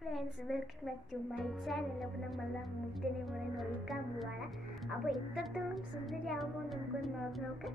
Friends welcome back to my channel അപ്പോൾ നമ്മൾ മുട്ടിനെ ഇവിടെ നോക്കാൻ പോവാണ്. അപ്പോൾ എത്രത്തോളം സുന്ദരിയാകുമ്പോൾ നമുക്ക് നോക്കി നോക്ക്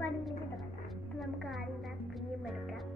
പണിയിലേക്ക് തുടങ്ങാം നമുക്ക് ആദ്യം ആ ക്രീം എടുക്കാം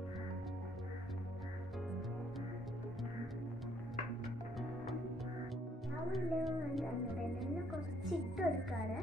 കുറച്ച് ഇട്ട് കൊടുക്കാറ്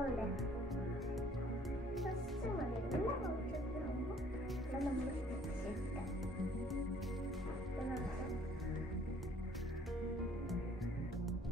പോലെ ഫസ്റ്റ് മതി. എല്ലാ ഔഷധത്തിനാകുമ്പോൾ ഇവിടെ നമ്മൾ ഇട്ടാം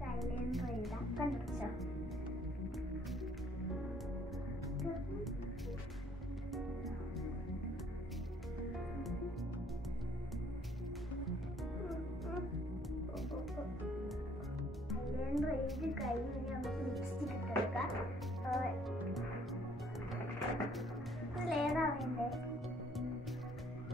കയ്യിലേന്ന് എഴുതാം കണ്ടുപിടിച്ചോ? കയ്യിലേന്ന് എഴുതി കയ്യിൽ നമുക്ക്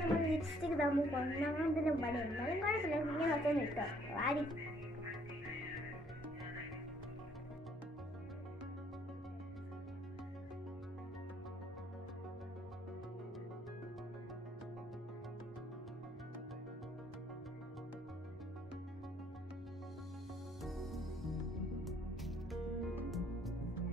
ഹായ് നമ്മൾ ലിപ്സ്റ്റിക് തമ്മിൽ കൊണ്ടാകുന്നതിന് പണി എന്നാലും കുഴപ്പമില്ല ഇങ്ങനെ ഒക്കെ ഇട്ടോ വാടി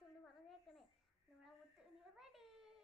ബോക്സിൽ ഒന്ന് പറഞ്ഞേക്കണേ നമ്മളെ മുട്ട് റെഡി